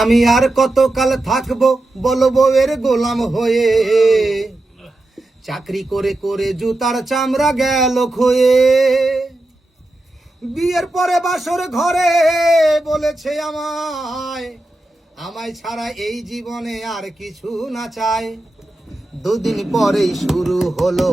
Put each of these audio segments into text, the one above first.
আমি আর কতকাল থাকব বলব এর গোলাম হয়ে। চাকরি করে করে জুতার চামড়া গেল খয়ে। বিয়ের পরে বাসর ঘরে বলেছে আমায় আমায় ছাড়া এই জীবনে আর কিছু না চায়। দুদিন পরেই শুরু হলো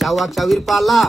চাওয়া চাউির পালা।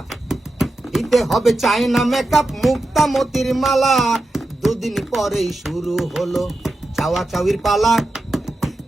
দিতে হবে চায়না মেকআপ মুক্তা মতির মালা। দুদিন পরেই শুরু হলো চাওয়া চাউির পালা।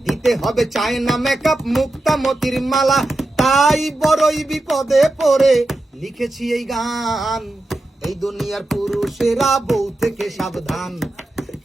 দিতে হবে চায়না মেকআপ মুক্তা মতির মালা। তাই বড়ই বিপদে পড়ে। লিখেছি এই গান। এই দুনিয়ার পুরুষেরা বউ থেকে সাবধান।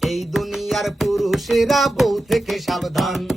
এই দুনিয়ার পুরুষেরা বউ থেকে সাবধান।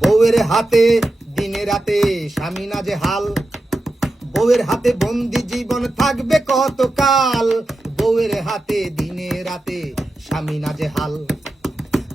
বউয়ের হাতে, দিনে রাতে স্বামী না যে হাল বউয়ের হাতে বন্দি জীবন থাকবে কতকাল? বউয়ের হাতে দিনে রাতে স্বামী না যে হাল।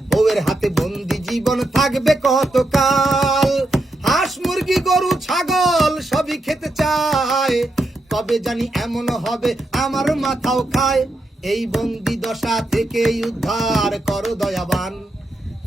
বউয়ের হাতে বন্দি জীবন থাকবে কতকাল? হাঁস, মুরগি, গরু, ছাগল সবই খেতে চায়। কবে জানি এমন হবে, আমার মাথাও খায়। এই বন্দি দশা থেকে উদ্ধার করো দয়াবান।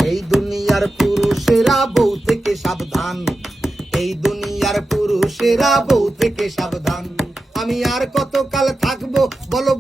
এই দুনিয়ার পুরুষেরা বউ থেকে সাবধান। এই দুনিয়ার পুরুষেরা বউ থেকে সাবধান। আমি আর কতকাল থাকব, বলো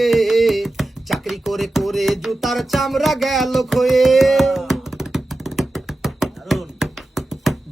হয়ে চাকরি করে করে জুতার চামড়া গেল খয়ে।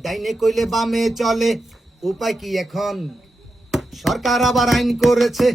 ডাইনে কইলে বামে চলে উপায় কি এখন? সরকার আবার আইন করেছে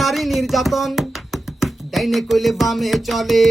নারী নির্যাতন। ডাইনে কইলে বামে চলে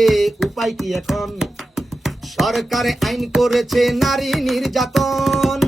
উপায় কি এখন? সরকারে আইন করেছে নারী নির্যাতন।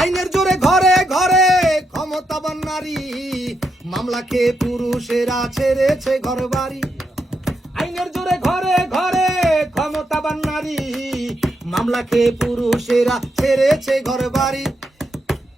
আইনের জোরে খেয়ে পুরুষেরা ছেড়েছে ঘর বাড়ি আইনের জোরে ঘরে ঘরে ক্ষমতাবান নারী মামলা খেয়ে পুরুষেরা ছেড়েছে ঘর বাড়ি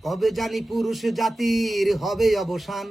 কবে জানি পুরুষ জাতির হবে অবসান।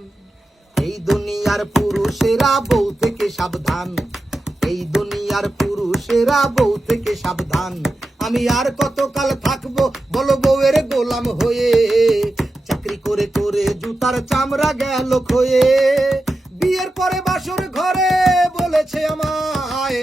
এই দুনিয়ার পুরুষেরা বউ থেকে সাবধান। এই দুনিয়ার পুরুষেরা বউ থেকে সাবধান। আমি আর কতকাল থাকব বলো বউয়ের গোলাম হয়ে। জুতার চামড়া গেল খয়ে বিয়ের পরে বাসর ঘরে বলেছে আমায়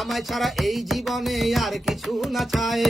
আমায় ছাড়া এই জীবনে আর কিছু না চায়।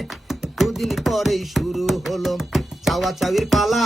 দুদিন পরেই শুরু হলো চাওয়া চাউির পালা।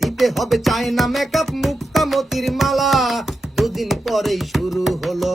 দিতে হবে চায়না মেকআপ মুক্তা মতির মালা। দুদিন পরেই শুরু হলো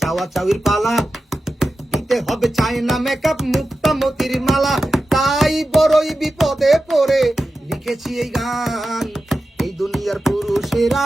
চাওয়া চাউির পালা। দিতে হবে চায়না মেকআপ মুক্তা মতির মালা। তাই বড়ই বিপদে পড়ে, লিখেছি এই গান।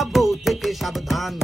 বউ থেকে সাবধান।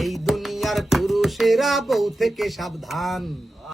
এই দুনিয়ার পুরুষেরা বউ থেকে সাবধান।